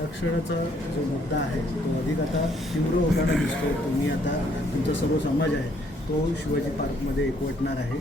आरक्षणाचा जो मुद्दा आहे तो अधिक आता तीव्र होताना दिसतो तुम्ही आता तुमचा सर्व समाज आहे तो शिवाजी पार्कमध्ये एकवटणार आहे.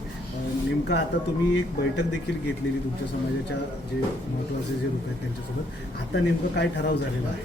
नेमका आता तुम्ही एक बैठक देखील घेतलेली तुमच्या समाजाच्या जे महत्त्वाचे जे लोक आहेत त्यांच्यासोबत. आता नेमकं काय ठराव झालेला आहे?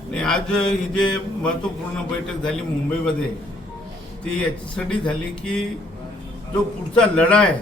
आणि आज ही जे महत्त्वपूर्ण बैठक झाली मुंबईमध्ये ती याच्यासाठी झाली की जो पुढचा लढा आहे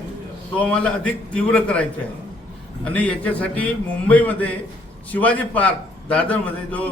तो आम्हाला अधिक तीव्र करायचा आहे. आणि याच्यासाठी मुंबईमध्ये शिवाजी पार्क दादरमध्ये जो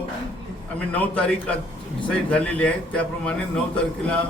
आम्ही नऊ तारीख डिसाईड झालेली आहे त्याप्रमाणे नऊ तारखेला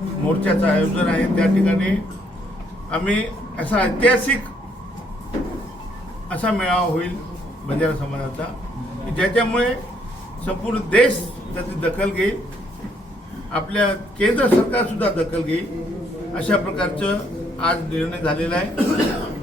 मोर्चाचं आयोजन आहे. त्या ठिकाणी आम्ही असा ऐतिहासिक असा मेळावा होईल बंजारा समाजाचा की ज्याच्यामुळे संपूर्ण देश त्याची दखल घेईल. आपल्या केंद्र सरकार सुद्धा दखल घेईल. अशा प्रकारचं आज निर्णय झालेला आहे.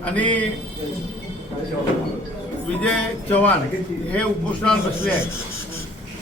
आणि विजय चव्हाण हे उपोषणाला बसले आहेत.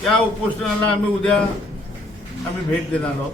त्या उपोषणाला आम्ही उद्या आम्ही भेट देणार आहोत.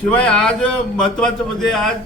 शिवाय आज महत्वाचं म्हणजे आज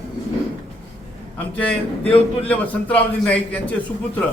आमचे देवतुल्य वसंतरावजी नाईक यांचे सुपुत्र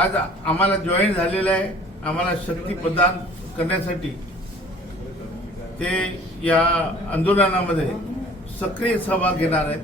आज आम्हाला जॉईन झालेलं आहे. आम्हाला शक्ती प्रदान करण्यासाठी ते या आंदोलनामध्ये सक्रिय सहभाग घेणार आहेत.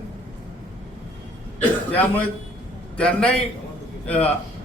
त्यामुळे त्यांनाही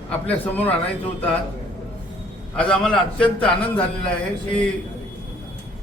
आपल्यासमोर आणायचं होतं आज. आम्हाला अत्यंत आनंद झालेला आहे की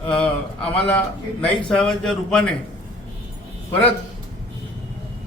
आम्हाला नाईक साहेबांच्या रूपाने परत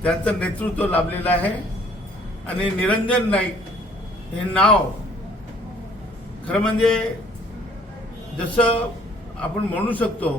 त्यांचं नेतृत्व लाभलेलं आहे. आणि निरंजन नाईक हे नाव खरं म्हणजे जसं आपण म्हणू शकतो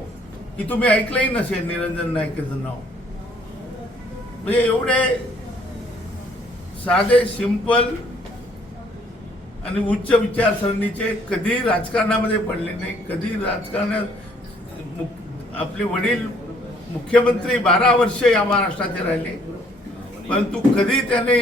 की तुम्ही ऐकलंही नसेल निरंजन नाईकेचं नाव. म्हणजे एवढे साधे सिंपल आणि उच्च विचारसरणीचे कधी राजकारणामध्ये पडले नाही. कधी राजकारणात आपले वडील मुख्यमंत्री बारा वर्ष या महाराष्ट्राचे राहिले. परंतु कधी त्याने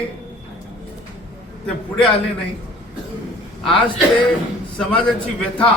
ते पुढे आले नाही. आज ते समाजाची व्यथा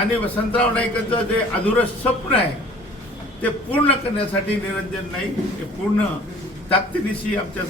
आणि वसंतराव नाईकांचं जे अधुरं स्वप्न आहे ते पूर्ण करण्यासाठी निरंजन नाईक हे पूर्ण ताकदीनिशी आमच्या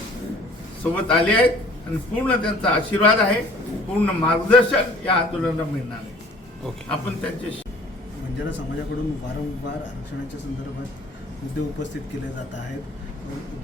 सोबत आले आहेत आणि पूर्ण त्यांचा आशीर्वाद आहे. पूर्ण मार्गदर्शन या आंदोलनाला मिळणार आहे. आपण त्यांच्याशी बंजारा समाजाकडून वारंवार आरक्षणाच्या संदर्भात मुद्दे उपस्थित केले जात आहेत.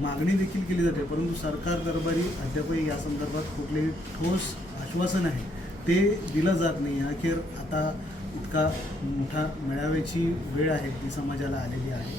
मागणी देखील केली जाते परंतु सरकार दरबारी अद्यापही या संदर्भात कुठलेही ठोस आश्वासन आहे. ते दिलं जात नाही. अखेर आता इतका मोठा मेळाव्याची वेळ आहे ती समाजाला आलेली आहे.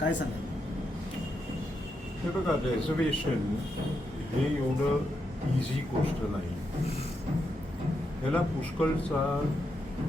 काय सांगाल? हे बघा रेझर्वेशन हे एवढं इझी गोष्ट नाही. ह्याला पुष्कळचा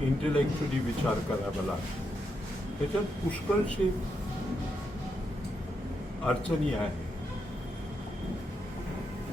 इंटेलेक्च्युअली विचार करावा लागतो. त्याच्यात पुष्कळशी अडचणी आहे.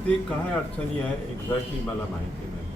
ते काय अडचणी आहे एक्झॅक्टली मला माहिती नाही.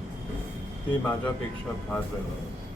ते माझ्यापेक्षा फार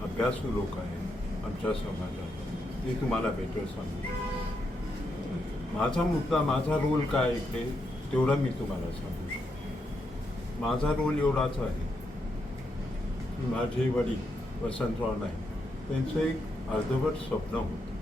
अभ्यासू लोक आहेत आमच्या समाजात. ते तुम्हाला बेटर सांगू शकतो माझा मुद्दा माझा रोल काय इकडे तेवढा मी तुम्हाला सांगू शकतो. माझा रोल एवढाच आहे. माझे वडील वसंतराव नाईक त्यांचं एक अर्धवट स्वप्न होतं.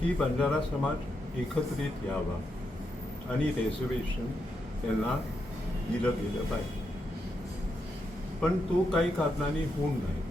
की बंजारा समाज एकत्रित यावा आणि रेझर्वेशन त्यांना दिलं गेलं पाहिजे. पण तो काही कारणाने होऊन नाही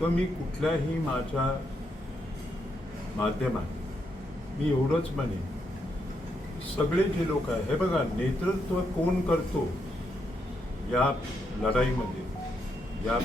तर मी कुठल्याही माझ्या माध्यमात मी एवढंच म्हणेन. सगळे जे लोक आहे हे बघा नेतृत्व कोण करतो? या लढाईमध्ये या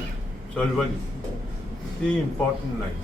चळवळीत. ते इम्पॉर्टंट नाही.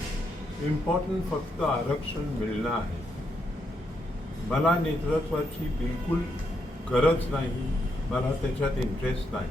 इम्पॉर्टंट फक्त आरक्षण मिळणं आहे. मला नेतृत्वाची बिलकुल गरज नाही मला त्याच्यात इंटरेस्ट नाही.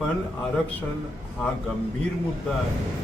पण आरक्षण हा गंभीर मुद्दा आहे.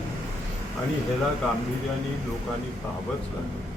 आणि ह्याला गांभीर्याने लोकांनी पाहावंच लागेल.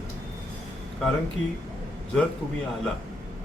कारण की जर तुम्ही आला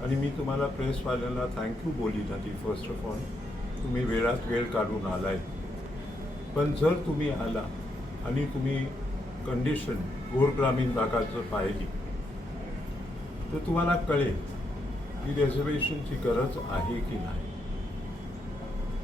आणि मी तुम्हाला प्रेसवाल्याला थँक्यू बोलली जाते फर्स्ट ऑफ ऑल तुम्ही वेळात वेळ काढून आलाय. पण जर तुम्ही आला आणि तुम्ही कंडिशन गोर ग्रामीण भागात जर पाहिली तर तुम्हाला कळेल की रिझर्वेशनची गरज आहे की नाही.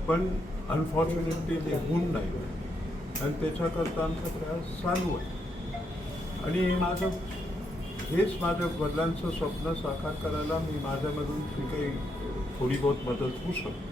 पण अनफॉर्च्युनेटली ते होऊन नाही. आणि त्याच्याकरता आमचा प्रयास चालू आहे. आणि हे माझं हेच माझ्या वडिलांचं स्वप्न साकार करायला मी माझ्यामधून जे काही थोडी बहुत मदत होऊ शकते.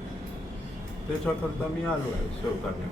त्याच्याकरता मी आलो आहे सहकार्य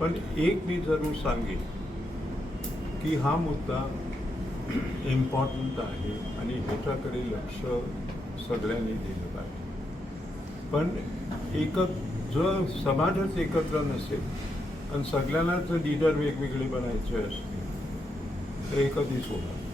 पण एक मी जरूर सांगेन की हा मुद्दा इम्पॉर्टंट आहे आणि ह्याच्याकडे लक्ष सगळ्यांनी दिलं पाहिजे. पण एक जर समाजच एकत्र नसेल आणि जर लीडर वेगवेगळे बनायचे असतील तर हे होणार.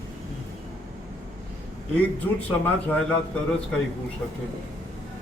एकजूट समाज राहिला तरच काही होऊ शकेल.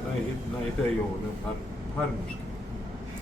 नाही नाही ते हे होणं फार फार मुश्किल.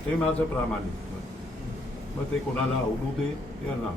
ते माझं प्रामाणिक मग ते कोणाला आवडू दे या ना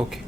ओके